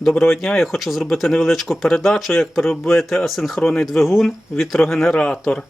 Доброго дня, я хочу зробити невеличку передачу, як переробити асинхронний двигун, вітрогенератор.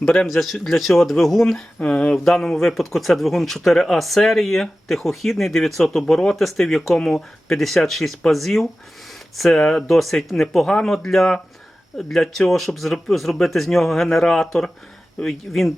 Беремо для ць- цього двигун. е, В даному випадку це двигун 4А серії, тихохідний, 900 оборотистий, в якому 56 пазів. Це досить непогано для, для цього, щоб зробити з нього генератор. Він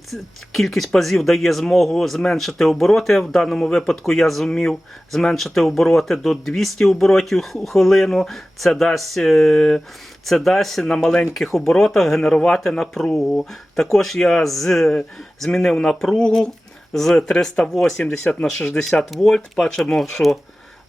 кількість пазів дає змогу зменшити обороти. В даному випадку я зумів зменшити обороти до 200 оборотів хвилину. Це дасть, е, це дасть на маленьких оборотах генерувати напругу. Також я з, змінив напругу з 380 на 60 вольт. Бачимо, що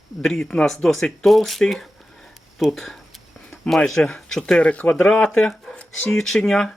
дріт у нас досить товстий. Тут майже 4 квадрати січення.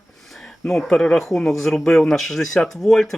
Ну, перерахунок зробив на 60 вольт.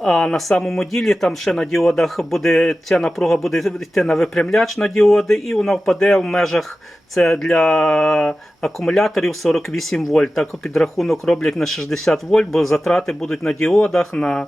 А на самому ділі там ще на діодах буде ця напруга буде йти на випрямляч на діоди, і вона впаде в межах це для акумуляторів 48 вольт. Так підрахунок роблять на 60 вольт, бо затрати будуть на діодах, на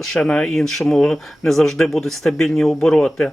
ще на іншому не завжди будуть стабільні обороти.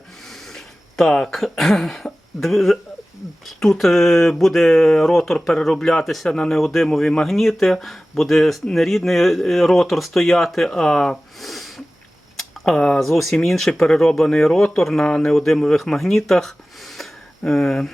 Так. Тут е, буде ротор перероблятися на неодимові магніти, буде не рідний е, ротор стояти, а, зовсім інший перероблений ротор на неодимових магнітах. Е,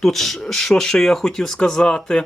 Тут що ще я хотів сказати.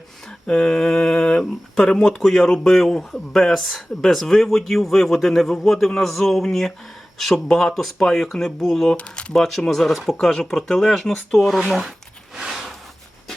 Перемотку я робив без, без виводів, виводи не виводив назовні, щоб багато спайок не було. Бачимо, зараз покажу протилежну сторону.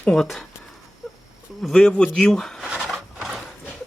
От. Виводів,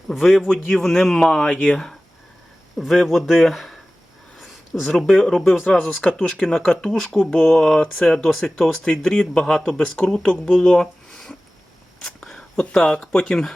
виводів немає. Виводи зробив, робив зразу з катушки на катушку, бо це досить товстий дріт, багато безкруток було. Отак. Потім,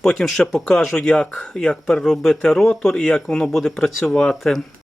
потім ще покажу, як, як переробити ротор і як воно буде працювати.